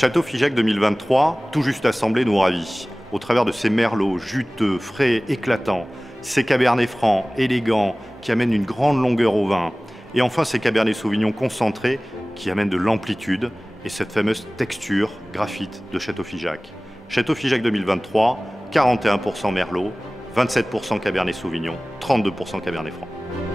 Château Figeac 2023, tout juste assemblé, nous ravit. Au travers de ces merlots juteux, frais, éclatants, ces cabernets francs, élégants, qui amènent une grande longueur au vin, et enfin ces cabernets sauvignons concentrés, qui amènent de l'amplitude et cette fameuse texture graphite de Château Figeac. Château Figeac 2023, 41% merlot, 27% cabernet sauvignon, 32% cabernet franc.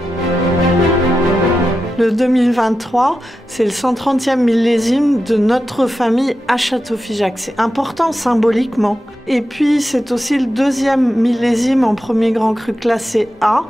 Le 2023, c'est le 130e millésime de notre famille à Château-Figeac. C'est important symboliquement. Et puis, c'est aussi le deuxième millésime en premier grand cru classé A,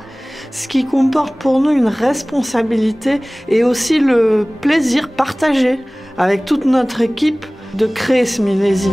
ce qui comporte pour nous une responsabilité et aussi le plaisir partagé avec toute notre équipe de créer ce millésime.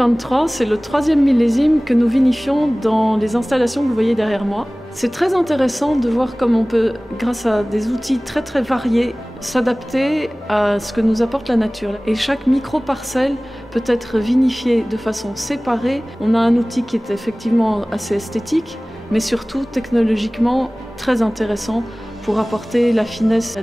2023, c'est le troisième millésime que nous vinifions dans les installations que vous voyez derrière moi. C'est très intéressant de voir comment on peut, grâce à des outils très très variés, s'adapter à ce que nous apporte la nature. Et chaque micro-parcelle peut être vinifiée de façon séparée. On a un outil qui est effectivement assez esthétique, mais surtout technologiquement très intéressant pour apporter la finesse, la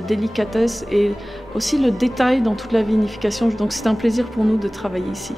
délicatesse et aussi le détail dans toute la vinification. Donc c'est un plaisir pour nous de travailler ici.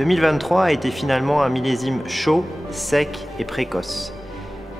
2023 a été finalement un millésime chaud, sec et précoce.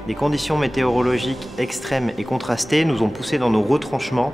Les conditions météorologiques extrêmes et contrastées nous ont poussé dans nos retranchements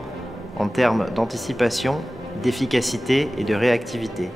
en termes d'anticipation, d'efficacité et de réactivité.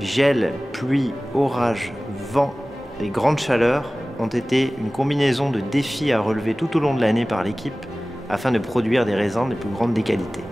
Gel, pluie, orage, vent et grande chaleur ont été une combinaison de défis à relever tout au long de l'année par l'équipe afin de produire des raisins des plus grandes des.